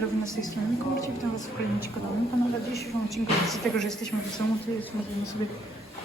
Robimy z tej strony Mikołajcie, witam Was w kolejnym ciekawym kanale. W dzisiejszym odcinku z tego, że jesteśmy w domu, to jest robimy sobie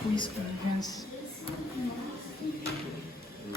quiz, więc...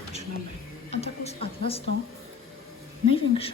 Zaczynamy. Antakus Atlas to największy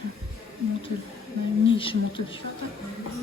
motyl, najmniejszy motyl świata,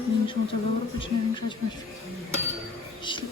najmniejszy motyl w Europie, czy największa ćma świata. Ślep.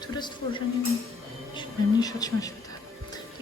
Które stworzenie... Najmniejsza ćma świata.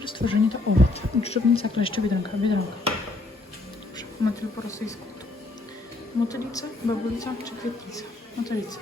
Stworzenie to owad. Drzewnica, kleszcze, biedronka, biedronka. Dobrze, motyl po rosyjsku. Motylica, babulica czy kwietnica? Motylica.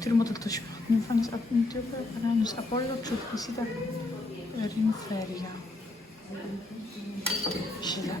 Który motyl to śma? Nymphanus Atlantypy, Aranus Apollo czy Crisida Rinferia? Źle.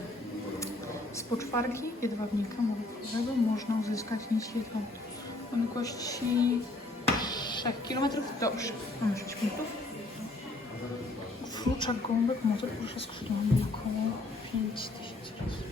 Z poczwarki jedwabnika molekularnego można uzyskać o długości 3 km. Mamy 6 punktów. Fluczak gąbek motyl porusza skrzydłami około 5000 razy.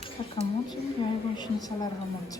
Czwarka mocy, jajogłośnica larwa mocy.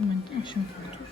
Moment, 8 punktów.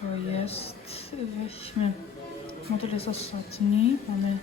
To jest, weźmy, motyl jest ostatni. Mamy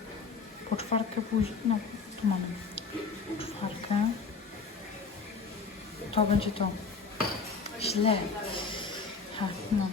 po czwartkę później, no tu mamy po czwartkę. To będzie to. Źle. Ha, no.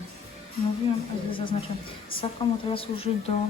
Mówiłam, ale zaznaczam. Stawka motyla służy do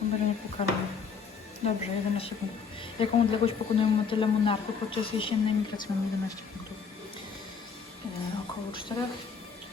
pobierania pokarmu. Dobrze, 11 punktów. Jaką odległość pokonują motyle monarchy podczas jesiennej migracji? Mamy 11 punktów. E, około 4,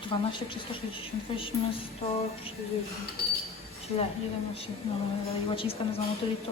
12, 360, weźmy 160. Źle, 11. No, dalej łacińska nazwa motyli to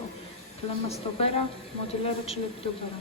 Lemastobera, motylery, czyli lepidoptera.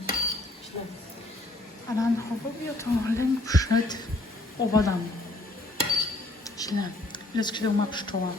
Źle. Aranchowowie to lęk przed owadami. Źle. Ile skrzydeł ma pszczoła?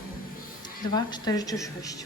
Dwa, cztery czy sześć?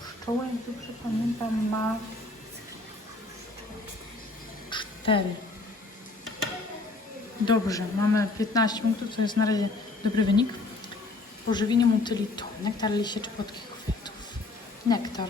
Pszczoła, jak dobrze pamiętam, ma cztery. Dobrze, mamy 15 punktów, to jest na razie dobry wynik. Pożywienie motyli to nektar liście czy płotki kwiatów. Nektar.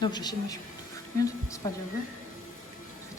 Dobrze, 17 punktów. Miód spadziowy.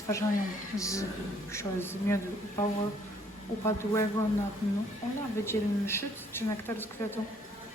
Wytwarzają z pszczoły z miodu upało, upadłego na dnu ola wydzielny szyc czy nektar z kwiatu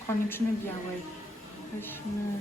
konieczny białej. Weźmy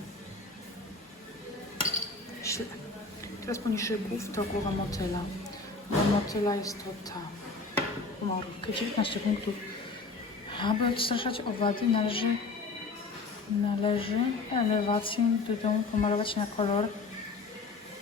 ślep. Teraz poniżej głów to głowa motyla. Bo motyla jest to ta komorówka. 19 punktów. Aby odstraszać owady należy należy elewację do domu pomalować na kolor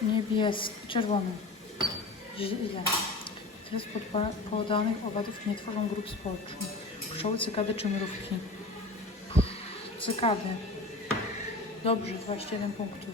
niebieski, czerwony. Źle. Teraz podanych owadów nie tworzą grup społecznych. Pszczoły, cykady czy mrówki? Cykady. Dobrze, 21 punktów.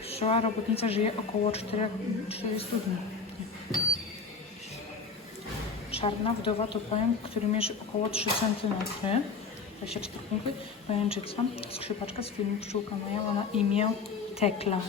Pszczoła robotnica żyje około 4, 40 dni. Czarna wdowa to pająk, który mierzy około 3 cm. 24 punkty. Pajęczyca, skrzypaczka z filmu Pszczółka Maja ma na imię Tekla.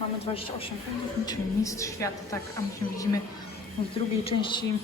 Mamy 28 punktów, czyli mistrz świata, tak, a my się widzimy w drugiej części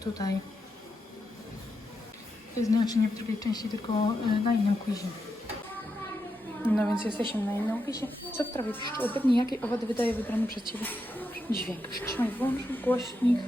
tutaj. Znaczy nie w drugiej części, tylko y, na innym quizie. No więc jesteśmy na innym quizie. Co w trawie piszczy? Odpowiednie jakiej owady wydaje wybrany przez Ciebie dźwięk. Przytrzymaj włącz głośnik.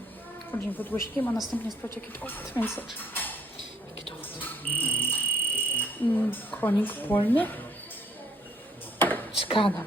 Wchodzimy pod głośnikiem, a następnie sprawdź jaki to owad, więc. Jaki to owad? Mm, konik polny. Cykada.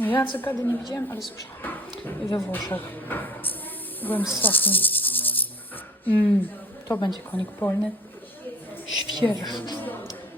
Ja cykady nie widziałem, ale słyszałam. We Włoszech. Byłem z Sofii. Mm, to będzie konik polny. Świerszcz.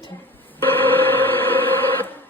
Ten.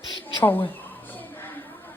Pszczoły.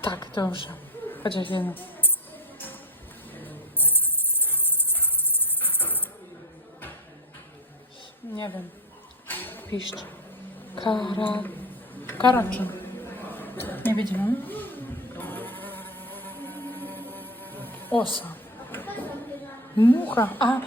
Tak, dobrze. Chociaż jedno. Nie wiem. Piszcz. Kara... Karaczy. Nie wiedziałam. Osa. Mucha. A,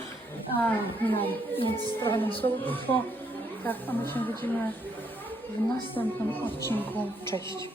a, no. Więc trochę nam słowo poszło. Tak, a my się widzimy w następnym odcinku. Cześć.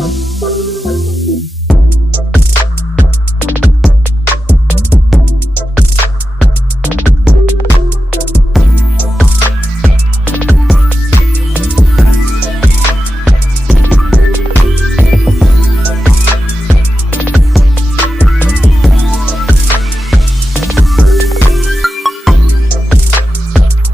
Thank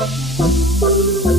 Müzik